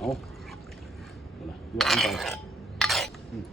เอาเอาล่ะยกอันไปอืม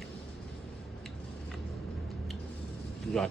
สุดยอด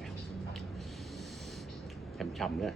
ฉ่ำๆเลย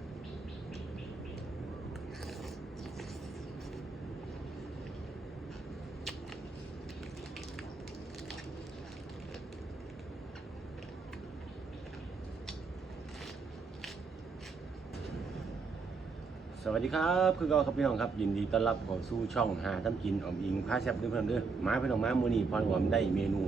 สวัสดีครับคือเราครับพี่น้องครับยินดีต้อนรับเข้าสู่ช่องหาทำกินออมอิงพาแซ่บด้อเพื่อนเด้อมาพี่น้องมามื้อนี้พรหวมได้เมนู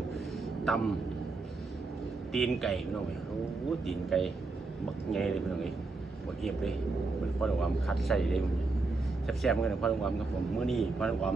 ตำตีนไก่พี่น้องเอ้ยโอ้ตีนไก่บักใหญ่เลยพี่น้องเอ้ยบักเอียบเลยเป็นพรหวมคัดใส่เลยมันแซ่บๆเหมือนกันนพรหวมครับผมมื้อนี้พรหวม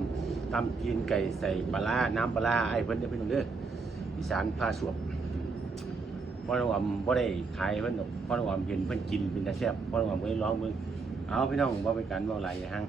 ตำตีนไก่ใส่ปลาร้าน้ำปลาไอ้เพิ่นเด้อพี่น้องเด้ออีสานพาสวบพรหวมบ่ได้ขายเพิ่นดอกพรหวมเห็นเพิ่นกินเป็นตาแซ่บพรหวมก็เลยลองเบิ่ง เอาพี่น้องว่าเป็นการเมาไหลฮะ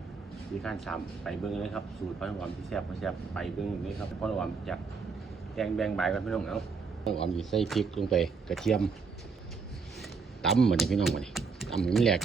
ที่ข้านสามไปเบิ้งเลยครับ สูตรพระหวานที่แซ่บพระแซ่บไปเบิ้งเลยครับพระหวานจากแกงแบงใบกันพี่น้องเอาพระหวานอยู่ใส่พริกลงไปกระเทียมตำเหมือนพี่น้องมาดิตำให้มันแหลก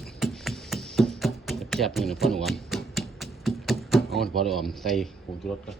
แซ่บๆนี่นะพระหวานเอาพระหวานใส่ผงชูรสก็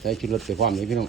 ใส่ชูรสไปพร้อมเลยพี่น้อง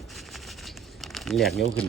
แหลกเยอะขึ้น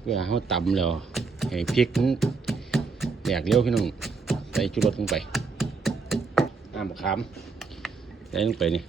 เพื่อเขาตำแล้วให้พริกแหลกเร็วพี่น้อง ส่ชูรสลงไปน้ำมะขามใส่ลงไปนี่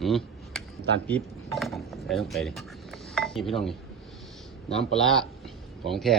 อืมน้ำตาลปี๊บใส่ลงไปนี่นี่พี่น้องนี่น้ำปลาร้าของแท้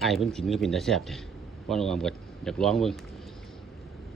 ไอ้เพิ่นกินก็เป็นตาแซ่บเด้เพราะว่าเกิดอยากร้องเบิ่ง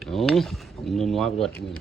เอานัวนัวๆไปรสมือ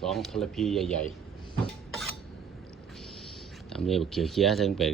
สองทรพีใหญ่ๆตามด้วยบักเขียวเคี้ยใส่ลงไป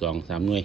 สองสามหน่วย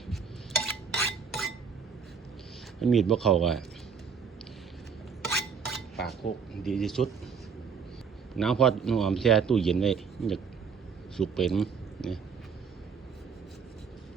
มันมีดบ่เข้าก็ปากโคกดีที่สุดน้ำพอดน้ำหอมแช่ตู้เย็นไว้มันจะสุกเป็นเนี่ย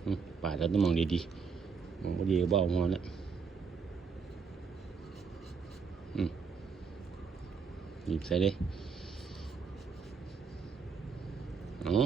อืมปาแล้วต้องมองดีๆมองบ่ดีก็เบาหัวนะอืมหยิบใส่เลยเอา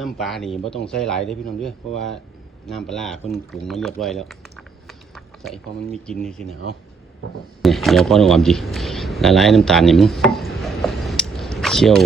น้ำปลานี่บ่ต้องใส่หลายเด้พี่น้องเด้อเพราะว่าน้ำปลาร้าเพิ่นปรุงมาเรียบร้อยแล้ว ใส่เพราะมันมีกลินนี่สินะเอาเนี่ยเดี๋ยวพ่อหนูความจีละลายน้ำตาลเนี่ยมันเชี่ยว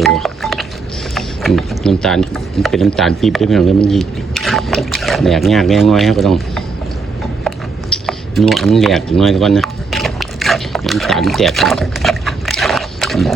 น้ำตาลมันเป็นน้ำตาลปี๊บด้วยพี่น้องเลยมันยีแหลกยากแน่ง่อยครับก็ต้องนัวอันแหลกอยู่หน่อยก่อนนะน้ำตาลแตกครับอืม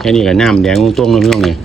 แค่นี้ก็น้ำแดงตรงๆเลยพี่น้องเลย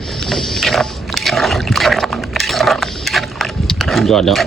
ยอดแล้ว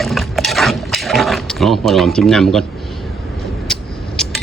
เอพอหอมจิ้มน้ำก่อน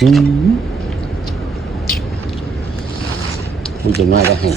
มีจนมากก็ให้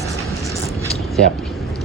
แซบ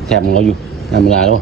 แซบของเราอยู่น้ำเวลาแล้ว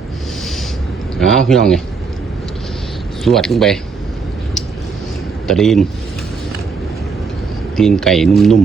เอาพี่น้องไงสวดลงไปตะลีนตีนไก่นุ่ม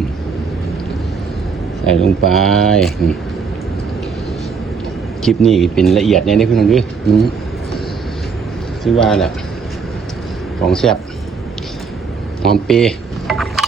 ๆ ใส่ลงไป คลิปนี้เป็นละเอียดเนี่ยนะพี่น้องด้วยอืมชื่อว่าแหละของแซบหอมเปรย์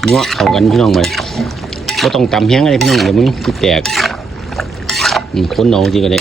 นัวเข้ากันพี่น้องไปก็ต้องตำแห้งอะไรพี่น้องเดี๋ยวมึงคือแตกคนเอาจริงก็ได้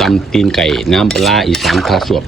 ตำตีนไก่น้ำปลาอีสานพาสวบ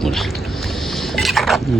หมดละอื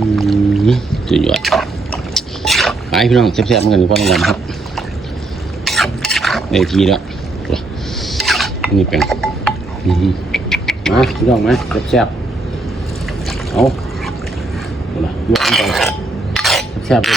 มสุดยอดไปพี่น้องแซ่บๆมือนกันพ่อน้องวันครับในทีแล้วนี่เป็นอืม มาพี่น้องมาแซ่บๆเอาเอาละยกไปแซ่บๆเลย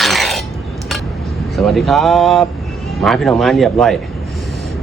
สวัสดีครับมาพี่น้องมาเรียบร้อย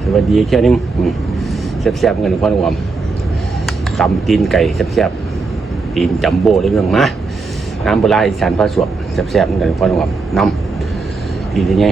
สวัสดีแค่นึงอืมแซ่บๆเหมือนกันพ่อน้องวันตำตีนไก่แซ่บๆตีนจัมโบ้เลยพี่องมาน้ำปลาร้าอีสานพาสวบแซ่บๆเหมือนกันพ่อน้องวันน้ำดีได้ไง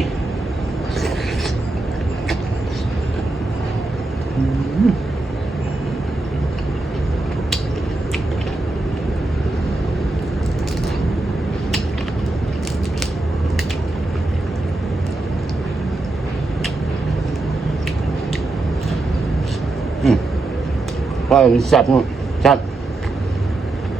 พราะมันแซ่บเนอะแซ่บ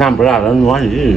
น้ำปลาแล้วนัวนี่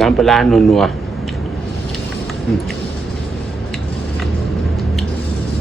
น้ำปลาร้านัวนัวๆอืม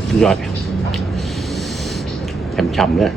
สุดยอดฉ่ำๆเลย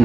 う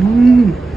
ん。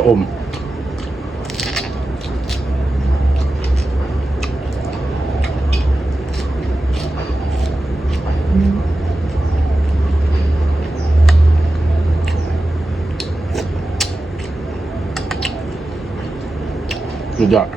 ะอม สุดยอด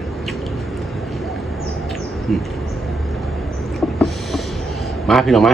มาพี่น้องมา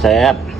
แซ่บๆ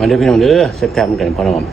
มาเด้อพี่น้องเด้อแซ่บๆกันพอน้อง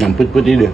น้ำปึ๊ดๆนี่เด้อ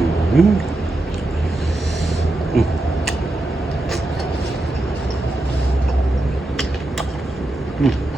มอืมอืม อื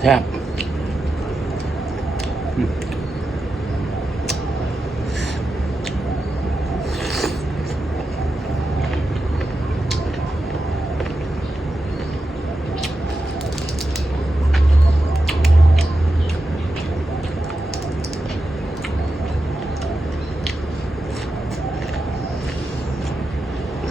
แซ่บ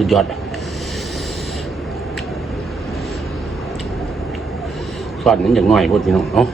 สุดยอดซอสนั้นอย่างน้อยพูดพี่น้องเนาะ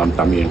เพราะว่าตำเอง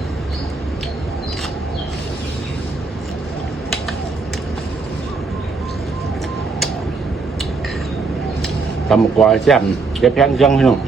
ตำกวายแซ่บเก็บแพงเครื่องพี่น้อง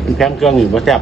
เป็นแพงเครื่องอยู่ว่าแซ่บ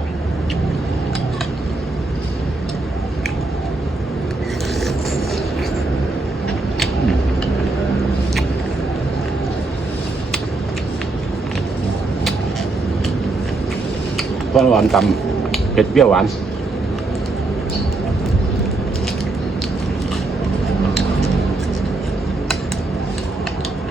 หวานตำเผ็ดเปรี้ยวหวาน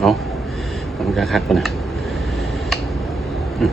เอามันจะ คักปะเนี่ยอืม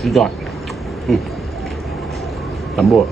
สุดยอดอืมตำบัว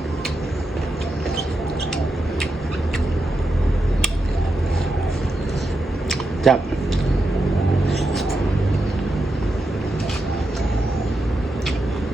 จับ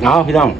เอาพี่น้อง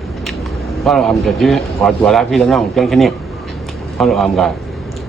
พ่อเราอำกับชื่อขอตัวแล้วพี่แล้วน้องเจ้าแค่นี้พ่อเราอำกับ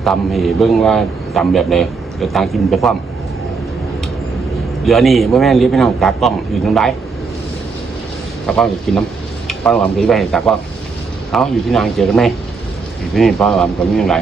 ตำให้เบิ่งว่าตำแบบไหนเดี๋ยวต่างกินไปพร้อมเหลือนี่เมื่อแม่เลี้ยงพี่น้องตากล้องอยู่ตรงไหนตากล้องจะกินน้ำพ่อเราอำกับไปให้ตากล้องเอาอยู่ที่นางเจอกันไหมอยู่ที่นี่พ่อเราอำกับมีอย่างไร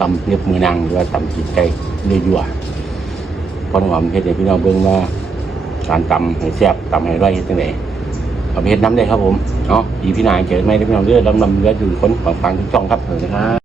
ตำเรียบมือนางหรือว่าตำจีบไก่เนื้อยั่วพ่อเราอำเฮ็ดให้พี่น้องเบิ่งว่าการตำให้แซ่บตำให้ร่อยเฮ็ดจังไดเอาไปเฮ็ดน้ำได้ครับผม เนาะอีพี่นายเจอไหมที่น้องเลือดลำลำเลือดอยู่คนฝั่งฟังทุกช่องครับเออนะครับ